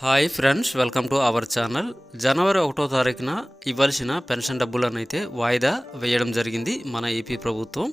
Hi friends welcome to our channel జనవరి ఒకటో తారీఖున ఇవ్వాల్సిన పెన్షన్ డబ్బులను అయితే వాయిదా వేయడం జరిగింది మన ఏపీ ప్రభుత్వం.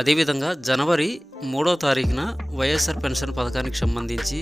అదేవిధంగా జనవరి మూడో తారీఖున వైఎస్ఆర్ పెన్షన్ పథకానికి సంబంధించి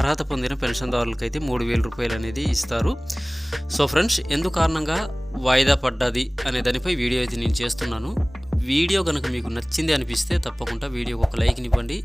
అర్హత పొందిన పెన్షన్దారులకు అయితే మూడు వేల రూపాయలు అనేది ఇస్తారు. సో ఫ్రెండ్స్ ఎందు కారణంగా వాయిదా పడ్డది అనే దానిపై వీడియో అయితే నేను చేస్తున్నాను. వీడియో కనుక మీకు నచ్చింది అనిపిస్తే తప్పకుండా వీడియోకి ఒక లైక్ ఇవ్వండి.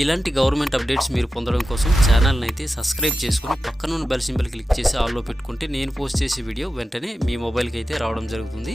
ఇలాంటి గవర్నమెంట్ అప్డేట్స్ మీరు పొందడం కోసం ఛానల్ని అయితే సబ్స్క్రైబ్ చేసుకుని పక్కనున్న బెల్ సింబల్ క్లిక్ చేసి ఆల్లో పెట్టుకుంటే నేను పోస్ట్ చేసే వీడియో వెంటనే మీ మొబైల్కి అయితే రావడం జరుగుతుంది.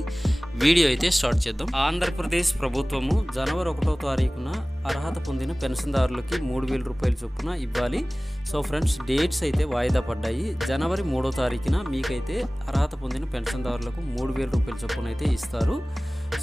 వీడియో అయితే స్టార్ట్ చేద్దాం. ఆంధ్రప్రదేశ్ ప్రభుత్వము జనవరి ఒకటో తారీఖున అర్హత పొందిన పెన్షన్దారులకి మూడు వేల రూపాయల చొప్పున ఇవ్వాలి. సో ఫ్రెండ్స్ డేట్స్ అయితే వాయిదా పడ్డాయి. జనవరి మూడో తారీఖున మీకైతే అర్హత పొందిన పెన్షన్దారులకు మూడు వేల రూపాయల చొప్పున అయితే ఇస్తారు.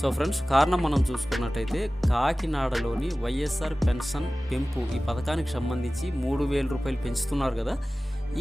సో ఫ్రెండ్స్ కారణం మనం చూసుకున్నట్టయితే కాకినాడలోని వైఎస్ఆర్ పెన్షన్ పెంపు ఈ పథకానికి సంబంధించి మూడు వేల రూపాయలు పెంచుతున్నారు కదా.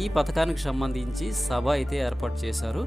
ఈ పథకానికి సంబంధించి సభ అయితే ఏర్పాటు చేశారు.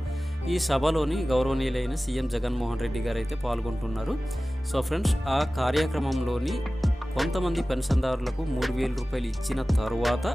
ఈ సభలోని గౌరవనీయులైన సీఎం జగన్మోహన్ రెడ్డి గారు అయితే పాల్గొంటున్నారు. సో ఫ్రెండ్స్ ఆ కార్యక్రమంలోని కొంతమంది పెన్షన్దారులకు మూడు వేల రూపాయలు ఇచ్చిన తరువాత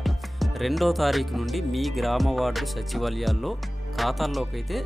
రెండో తారీఖు నుండి మీ గ్రామ వార్డు సచివాలయాల్లో ఖాతాల్లోకైతే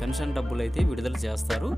పెన్షన్ డబ్బులు అయితే విడుదల చేస్తారు.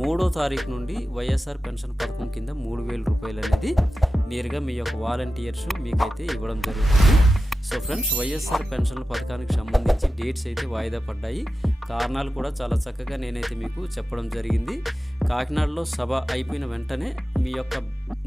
మూడో తారీఖు నుండి వైఎస్ఆర్ పెన్షన్ పథకం కింద మూడు వేల రూపాయలు అనేది నేరుగా మీ యొక్క వాలంటీర్స్ మీకైతే ఇవ్వడం జరుగుతుంది. సో ఫ్రెండ్స్ వైఎస్ఆర్ పెన్షన్ల పథకానికి సంబంధించి డేట్స్ అయితే వాయిదా పడ్డాయి. కారణాలు కూడా చాలా చక్కగా నేనైతే మీకు చెప్పడం జరిగింది. కాకినాడలో సభ అయిపోయిన వెంటనే మీ యొక్క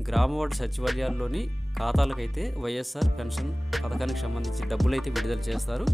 గ్రామ వార్డు సచివాలయాల్లోని ఖాతాలకైతే వైఎస్ఆర్ పెన్షన్ పథకానికి సంబంధించి డబ్బులు అయితే విడుదల చేస్తారు.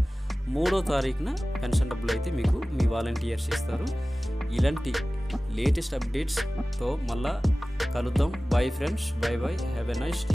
మూడో తారీఖున పెన్షన్ డబ్బులు అయితే మీకు మీ వాలంటీర్స్ ఇస్తారు. ఇలాంటి లేటెస్ట్ అప్డేట్స్తో మళ్ళా కలుద్దాం. Bye friends bye bye have a nice